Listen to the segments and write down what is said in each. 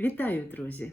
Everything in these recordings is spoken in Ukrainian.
Вітаю, друзі!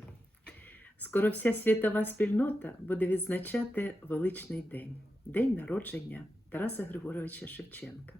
Скоро вся світова спільнота буде відзначати величний день день народження Тараса Григоровича Шевченка.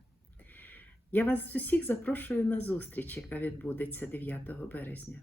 Я вас усіх запрошую на зустріч, яка відбудеться 9 березня.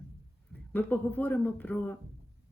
Ми поговоримо про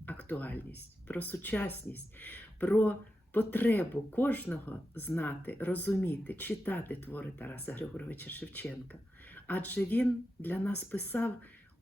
актуальність, про сучасність, про потребу кожного знати, розуміти, читати твори Тараса Григоровича Шевченка. Адже він для нас писав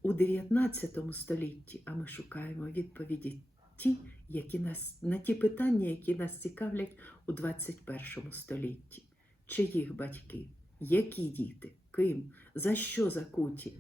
у 19 столітті, а ми шукаємо відповіді ті, які нас, на ті питання, які нас цікавлять у 21 столітті. Чиїх батьки, які діти, ким, за що закуті?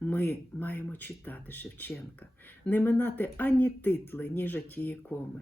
Ми маємо читати Шевченка, не минати ані титли, ні житії коми.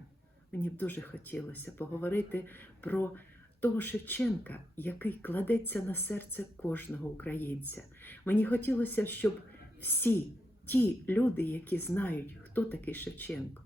Мені б дуже хотілося поговорити про того Шевченка, який кладеться на серце кожного українця. Мені хотілося, щоб всі ті люди, які знають, хто такий Шевченко,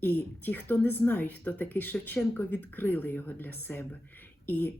і ті, хто не знають, хто такий Шевченко, відкрили його для себе. І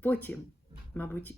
потім, мабуть,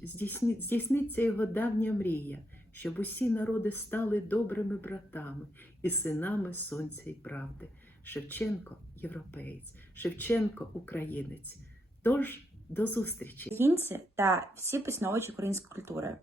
здійсниться його давня мрія, щоб усі народи стали добрими братами і синами сонця і правди. Шевченко європеєць, Шевченко українець. Тож до зустрічі! Українці та всі поціновувачі української культури.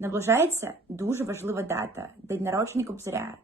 Наближається дуже важлива дата день народження Кобзаря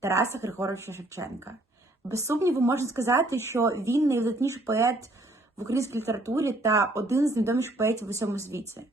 Тараса Григоровича Шевченка. Без сумніву можна сказати, що він найвидатніший поет в українській літературі та один з найвідоміших поетів в усьому світі.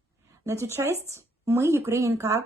На цю честь ми, Ukrainian Cax,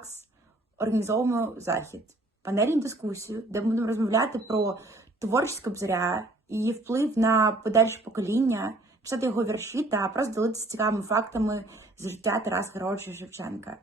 організовуємо захід, панельну дискусію, де ми будемо розмовляти про творчість Кобзаря, її вплив на подальше покоління, читати його вірші та просто ділитися цікавими фактами з життя Тараса Григоровича Шевченка.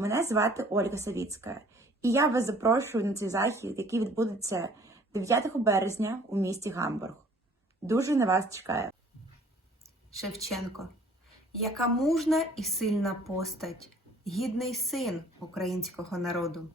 Мене звати Ольга Савіцька, і я вас запрошую на цей захід, який відбудеться 9 березня у місті Гамбург. Дуже на вас чекаю. Шевченко, яка мужна і сильна постать, гідний син українського народу.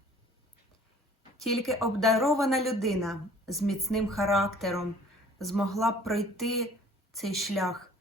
Тільки обдарована людина з міцним характером змогла пройти цей шлях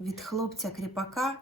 від хлопця кріпака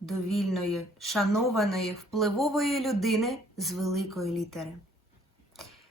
до вільної, шанованої, впливової людини з великої літери.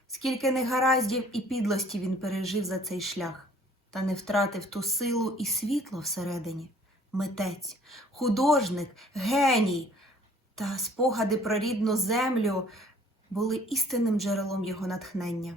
Скільки негараздів і підлості він пережив за цей шлях, та не втратив ту силу і світло всередині митець, художник, геній та спогади про рідну землю були істинним джерелом його натхнення.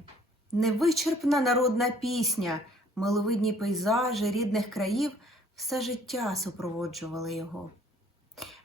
Невичерпна народна пісня, миловидні пейзажі рідних країв все життя супроводжували його.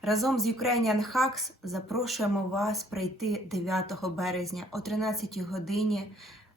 Разом з Ukrainian Hacks запрошуємо вас прийти 9 березня о 13 годині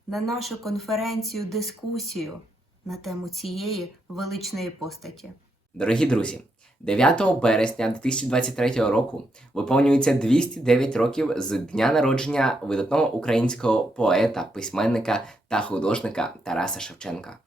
на нашу конференцію дискусію на тему цієї величної постаті. Дорогі друзі, 9 березня 2023 року виповнюється 209 років з дня народження видатного українського поета, письменника та художника Тараса Шевченка.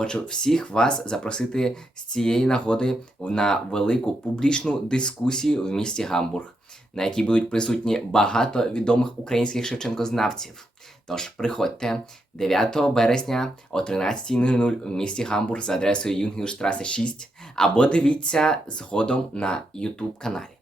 Хочу всіх вас запросити з цієї нагоди на велику публічну дискусію в місті Гамбург, на якій будуть присутні багато відомих українських шевченкознавців. Тож приходьте 9 березня о 13.00 в місті Гамбург за адресою Юнгілштрасе 6 або дивіться згодом на YouTube каналі.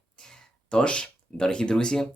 Тож, дорогі друзі,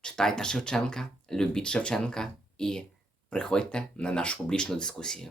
читайте Шевченка, любіть Шевченка і приходьте на нашу публічну дискусію.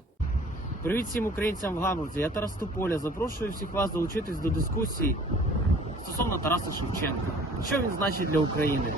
Привіт всім українцям в Гамбурзі. Я Тарас Туполя. Запрошую всіх вас долучитись до дискусії стосовно Тараса Шевченка. Що він значить для України?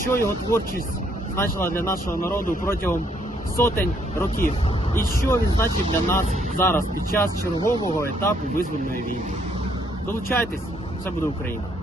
Що його творчість значила для нашого народу протягом сотень років? І що він значить для нас зараз під час чергового етапу визвольної війни? Долучайтесь, все буде Україна!